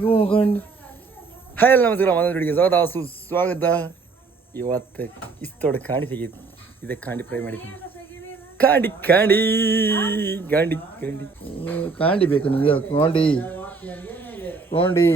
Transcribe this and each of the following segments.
ಇವು ಹೋಗಂಡು ಹಾಯ್ ಎಲ್ಲ ನಮಸ್ಕಾರ ಮನೋಡಿಗೆ ಸ್ವಾಗತ. ಸುಸ್ವಾಗತ ಇವತ್ತು ಇಷ್ಟೊಡ ಕಾಣಿ ತೆಗೀತು ಇದಕ್ಕೆ ಕಾಂಡಿ ಫ್ರೈ ಮಾಡಿದ್ದೀನಿ. ಕಾಂಡಿ ಕಾಂಡಿ ಗಾಂಡಿ ಕಾಂಡಿ ಹ್ಮ್, ಕಾಂಡಿ ಬೇಕು ನಿಮಗೆ. ಕಾಂಡಿ ಕಾಂಡಿ.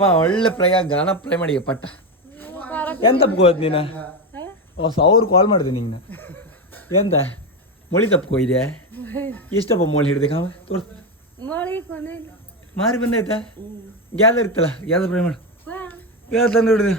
ಮಾ ಒಳ್ಳೆ ಫ್ರೈ ಗಾನ ಪ್ರೈ ಮಾಡಿ ಪಟ್ಟ. ಎಂತ ತಪ್ಕೋದ್ ನೀನ? ಸಾವಿರ ಕಾಲ್ ಮಾಡಿದೆ ನಿನ್ನ ಎಂತ? ಮೊಳಿ ತಪ್ಕೋಯ್ದೆ ಎಷ್ಟಪ್ಪ ಮೊಳಿ ಹಿಡ್ದೆ ಕಾವ? ತೋರ್ ಮಾರಿ ಬಂದೈತಾ ಗ್ಯಾದರ್ ಇತ್ತಲ್ಲ ಗ್ಯಾದರ್ ಫ್ರೈ ಮಾಡು. ಗ್ಯಾದರ್ ತಂದು ಹಿಡ್ದೆ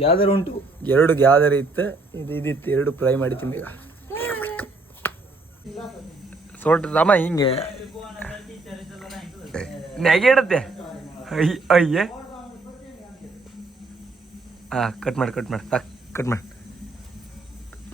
ಗ್ಯಾದರ್ ಉಂಟು ಎರಡು ಗ್ಯಾದರ್ ಇತ್ತು ಇದು ಇದಿತ್ತು ಎರಡು ಫ್ರೈ ಮಾಡಿ ತಿಂದೀಗ ಸೊಟ್ಟ ರಾಮ ಹಿಂಗೆ. ನೆಗೆ ಇಡತ್ತೆ? ಅಯ್ಯ ಅಯ್ಯೇ. ಹಾಂ ಕಟ್ ಮಾಡಿ ಕಟ್ ಮಾಡಿ. ಸಾಕು ಕಟ್ ಮಾಡಿ.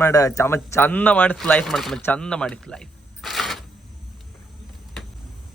ಮಾಡ ಚಮ ಚಂದ ಮಾಡಿ ಸ್ಲೈಸ್ ಮಾಡ್ತಮ್ಮ ಚಂದ ಮಾಡಿ ಸ್ಲೈಸ್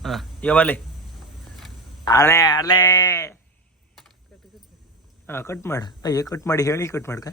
ಹಾಂ ಯಾವಲ್ಲಿ ಅಳೆ ಅಳೆ ಹಾಂ ಕಟ್ ಮಾಡು. ಅಯ್ಯೋ ಕಟ್ ಮಾಡಿ ಹೇಳಿ ಕಟ್ ಮಾಡ್ಕ.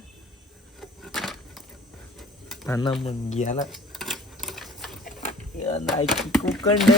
ನನ್ನ ಮಂಗ್ಯಾಲ ಆಯ್ತು ಕುಕ್ಕಂಡೆ.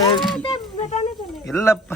ಇಲ್ಲಪ್ಪ.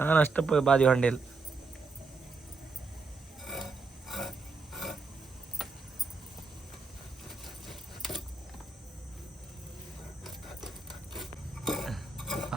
ನಾನು ಅಷ್ಟಪ್ಪ ಬಾದಿ ಹೊಂಡಿಲ್ಲ.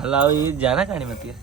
ಅಲ್ಲ ಅವು ಈ ಜನ ಕಾಣಿ ಮತ್ತೆ.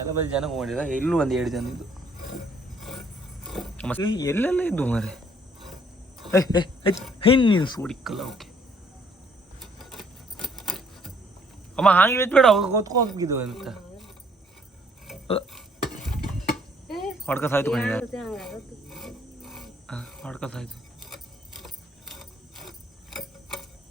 ಎಲ್ಲ ಬರೀ ಜನ ಹೋಗಿದ ಎಲ್ಲೂ ಒಂದು ಎರಡು ಜನ ಇದ್ದು. ಮತ್ತೆ ಎಲ್ಲೆಲ್ಲ ಇದ್ದು ಮಾರೆ ನೀನು ಸೋಡಿಕ್ಕಲ್ಲ ಓಕೆ ಅಮ್ಮ, ಹಾಗೆ ಬೇಡ ಅವಾಗ ಗೊತ್ಕೊ ಹೋಗಿದ್ದು ಅಂತ. ಹೊಡ್ಕ ಸಾಯ್ತು ಕಣಿದ ಹೊಡ್ಕ ಸಾಯ್ತು.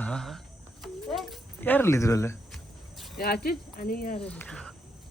ಆಹಾ. ಯಾರಲ್ಲಿ ಇದ್ರಲ್ಲ?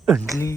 ಅಂಟ್ಲಿ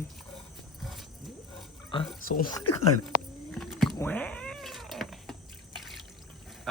ಸೌಂಡ್ ಕಾಣ.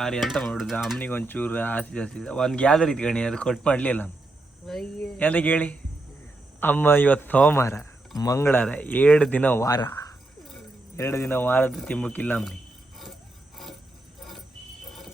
ಆರಿ ಅಂತ ಮಾಡುದು? ಅಮ್ಮನಿಗೆ ಒಂಚೂರು ಆಸೆ ಜಾಸ್ತಿ ಒಂದು ಗ್ಯಾದರ್ ಇದ್ಕಣಿ ಅದು ಕೊಟ್ಟು ಮಾಡಲಿಲ್ಲ. ಎಂತ ಕೇಳಿ ಅಮ್ಮ ಇವತ್ತು ಸೋಮವಾರ ಮಂಗಳವಾರ ಎರಡು ದಿನ ವಾರ. ಎರಡು ದಿನ ವಾರದ ತಿಮ್ಮಕ್ಕಿಲ್ಲ ಅಮ್ಮನಿ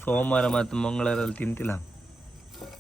ಸೋಮವಾರ ಮತ್ತು ಮಂಗಳವಾರಲ್ಲಿ ತಿಂತಿಲ್ಲ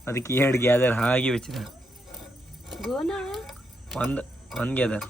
ಅದಕ್ಕೆ ಎರಡು ಗ್ಯಾದರ್ ಹಾಗೆ ಬಿಚ್ಚಿದ. ಒಂದು ಒಂದು ಗ್ಯಾದರ್.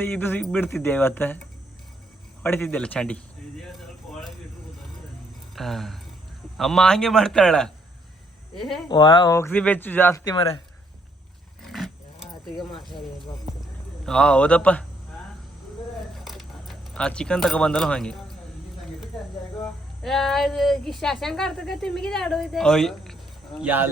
ಇದು ಬಿಡ್ತಿದ್ದೆ ಇವತ್ತು. ಹೊಡಿತಿದ್ದೆಲ್ಲ ಚಾಂಡಿ. ಹಾಂ ಅಮ್ಮ ಹಂಗೆ ಮಾಡ್ತಾಳ ಒಳ ಬೆಚ್ಚು ಜಾಸ್ತಿ ಮರ. ಹಾ ಹೌದಪ್ಪ. ಆ ಚಿಕನ್ ತಗೊಬಂದಲ್ಲ ಹಾಗೆ. ಶಾಸಂಗ ಅರ್ಧಗತಿ ಮಿಗಿದ ಆಡೋ ಇದೆ ಓಯ್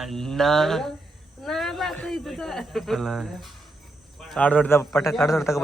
ಅಣ್ಣ ನಾ ಬಾಕು ಇದ್ದುದ ಅಲ್ಲ ತಾಡ್ ದೊಡ್ಡದ ಪಟ್ಟ ತಾಡ್ ದೊಡ್ಡ ತಗೋ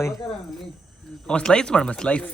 ಅವ ಸ್ಲೈಸ್ ಮಾಡಮ್ಮ ಸ್ಲೈಸ್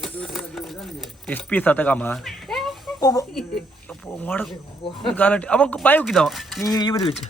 ಎಷ್ಟು ಪೀಸ್ ತಗಮ್ಮ ಮಾಡ ಗಾಲಟಿ ಅವ ಬಾಯಿ ಹೋಗಿದ್ದಾವ ನೀ ಈ ಬದಿ ವೆಚ್ಚ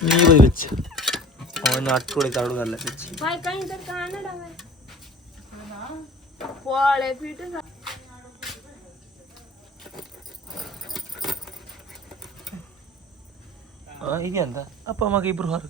ನೀ ಈ ಬದಿ ವೆಚ್ಚ ಅವನ ಅಟ್ಟುಳಿ ತಾಡುಗಲ್ಲ ವೆಚ್ಚ ಇದೆ ಅಂತ. ಅಪ್ಪ ಮಗ ಇಬ್ರು ಹೊರ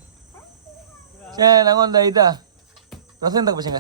ಏ ನಂಗೊಂದು ಐದಾ. ರಸ ಎಂತ ಬಸಂಗ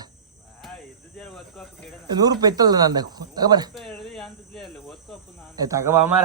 ನೂರು ರೂಪಾಯಿ ಇತ್ತಲ್ಲ ನಂದು. ತಗೋಬರ ಏ ತಗೋಬ ಮಾರ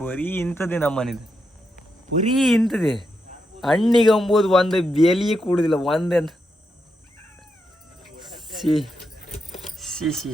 ಬರೀ ಇಂಥದ್ದೇ ನಮ್ಮ ಮನೇದು ಬರೀ ಇಂಥದ್ದೇ. ಹಣ್ಣಿಗೆ ಅಂಬೋದು ಒಂದು ಬೆಲೆಯೇ ಕೂಡುದಿಲ್ಲ ಒಂದೆಂತ ಸಿ ಸಿ ಸಿ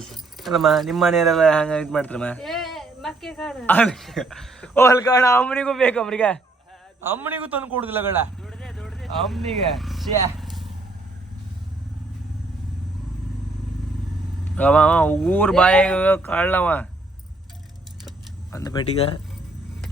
ಅಲ್ಲಮ್ಮ, ನಿಮ್ಮ ಮನೆಯವರೆಲ್ಲ ಹಂಗೆ ಇದು ಮಾಡ್ತಾರಮ್ಮ? ಅವಲ್ಕ ಅಣ್ಣ ಅಮ್ಮನಿಗೂ ಬೇಕು ಅವ್ರಿಗೆ. ಅಮ್ಮನಿಗೂ ತಂದು ಕೊಡುದಿಲ್ಲ ಗಡ. ಅಮ್ಮನಿಗೆ ಅವ ಊರ್ ಬಾಯಿಗೆ ಕಾಳವ ಒಂದು ಪೆಟ್ಟಿಗ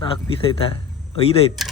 ನಾಲ್ಕು ಪೀಸ್ ಐತಾ. ಐದು ಐತೆ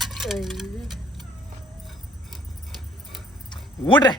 ಊಟ್ರೆ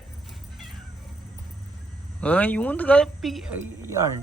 ಇವಂದು ಗಪ್ಪಿಗೆ ಅಣ್ಣ.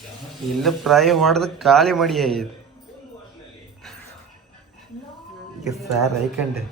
ಇಲ್ಲ ಫ್ರೈ ಮಾಡಿದ ಖಾಲಿ ಮಾಡಿ ಇದು ಈಗ ಸಾರ್ ಐಕಂಡೆ.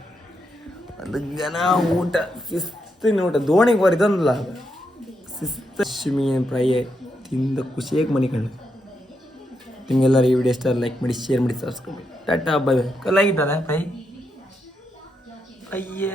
ಅದು ಗನ ಊಟ, ಶಿಸ್ತಿನ ಊಟ. ದೋಣಿಗೆ ಬರ್ ಶಿಸ್ತ ಮೀನು ಫ್ರೈ ತಿಂದ ಖುಷಿಯಾಗಿ ಮನೆ ಕಂಡು ನಿಮ್ಗೆಲ್ಲರೂ ಈ ವಿಡಿಯೋ ಇಷ್ಟ ಲೈಕ್ ಮಾಡಿ ಶೇರ್ ಮಾಡಿ ಸಬ್ಸ್ಕ್ರೈಬ್ ಮಾಡಿ. ಟಾಟಾ ಬೈ ಬೈ ಕಲ್ಲಾಗಿದ್ದಲ್ಲ ಫ್ರೈ ಅಯ್ಯ.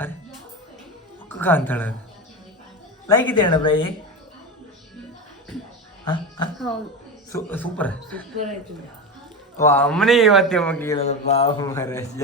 ಅರೆ ಅಂತಾಳ ಲೈಕ್ ಇದೆ ಅಣ್ಣ ಫ್ರೈ ಸೂಪರ್ ಸೂಪರ್ ಆಯ್ತು ಓ ಅಮ್ಮನೇ ಇವತ್ತೇ ಮಗಿರಲ್ಲ ಬಾಬು ಮಹಾರಾಜ